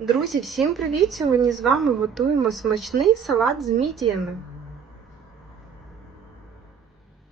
Друзі, всім привіт! Сьогодні з вами готуємо смачний салат з мідіями.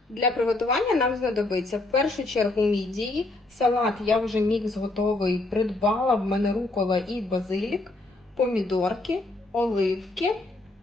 Для приготування нам знадобиться в першу чергу мідії. Салат я вже мікс готовий, придбала в мене рукола і базилік, помідорки, оливки,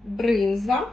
бринза.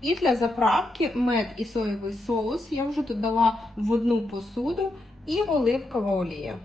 І для заправки мед і соєвий соус я вже додала в одну посуду і оливкова олія.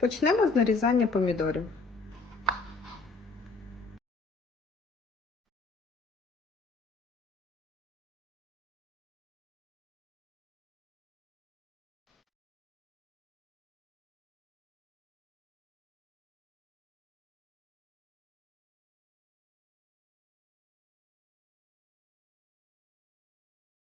Почнемо з нарізання помідорів.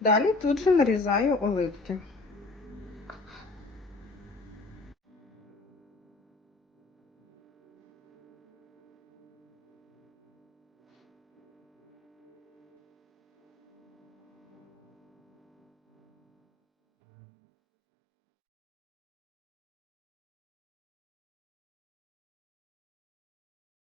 Далі тут же нарізаю оливки.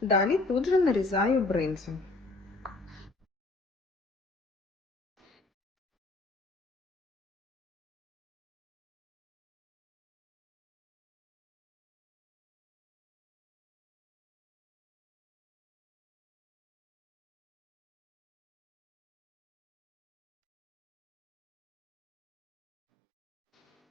Далі тут же нарізаю бринзу.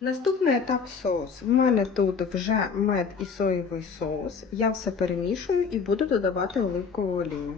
Наступний етап соус. У мене тут вже мед і соєвий соус. Я все перемішую і буду додавати оливкову олію.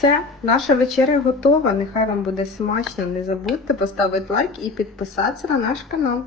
Все, наша вечеря готова. Нехай вам буде смачно. Не забудьте поставити лайк і підписатися на наш канал.